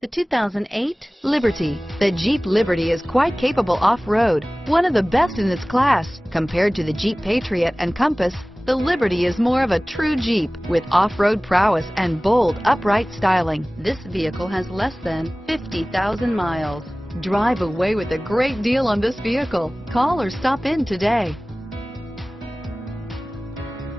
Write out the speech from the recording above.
The 2008 Liberty. The Jeep Liberty is quite capable off-road, one of the best in its class. Compared to the Jeep Patriot and Compass, the Liberty is more of a true Jeep with off-road prowess and bold, upright styling. This vehicle has less than 50,000 miles. Drive away with a great deal on this vehicle. Call or stop in today.